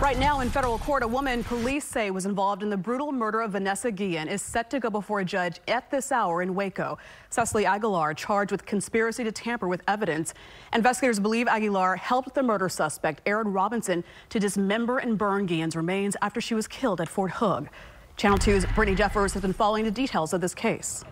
Right now in federal court, a woman police say was involved in the brutal murder of Vanessa Guillen is set to go before a judge at this hour in Waco. Cecily Aguilar charged with conspiracy to tamper with evidence. Investigators believe Aguilar helped the murder suspect, Aaron Robinson, to dismember and burn Guillen's remains after she was killed at Fort Hood. Channel 2's Brittany Jeffers has been following the details of this case.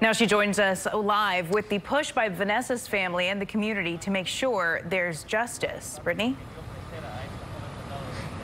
Now she joins us live with the push by Vanessa's family and the community to make sure there's justice. Brittany?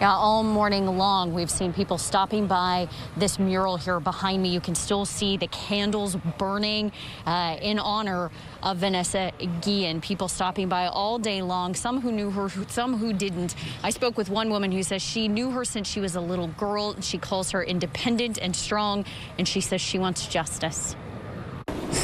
Yeah, all morning long, we've seen people stopping by this mural here behind me. You can still see the candles burning uh, in honor of Vanessa Guillen. People stopping by all day long, some who knew her, some who didn't. I spoke with one woman who says she knew her since she was a little girl. She calls her independent and strong, and she says she wants justice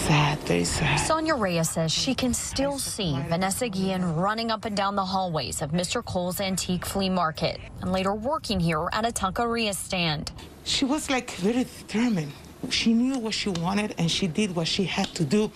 sad, very sad. Sonia Reyes says she can still see Vanessa Guillen running up and down the hallways of Mr. Cole's antique flea market and later working here at a taqueria stand. She was like very determined. She knew what she wanted and she did what she had to do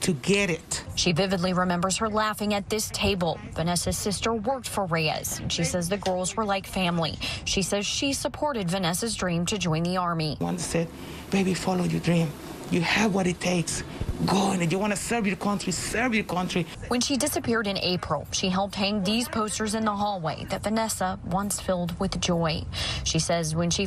to get it. She vividly remembers her laughing at this table. Vanessa's sister worked for Reyes. She says the girls were like family. She says she supported Vanessa's dream to join the Army. One said, baby, follow your dream. You have what it takes. Go and if you want to serve your country, serve your country. When she disappeared in April, she helped hang these posters in the hallway that Vanessa once filled with joy. She says when she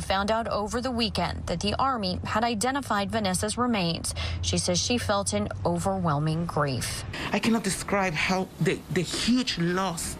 found out over the weekend that the Army had identified Vanessa's remains, she says she felt an overwhelming grief. I cannot describe how the, the huge loss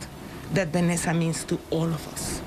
that Vanessa means to all of us,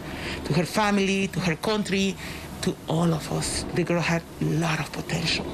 to her family, to her country, to all of us. The girl had a lot of potential.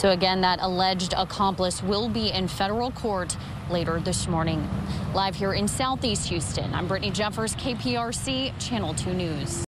So again, that alleged accomplice will be in federal court later this morning. Live here in Southeast Houston, I'm Brittany Jeffers, KPRC, Channel 2 News.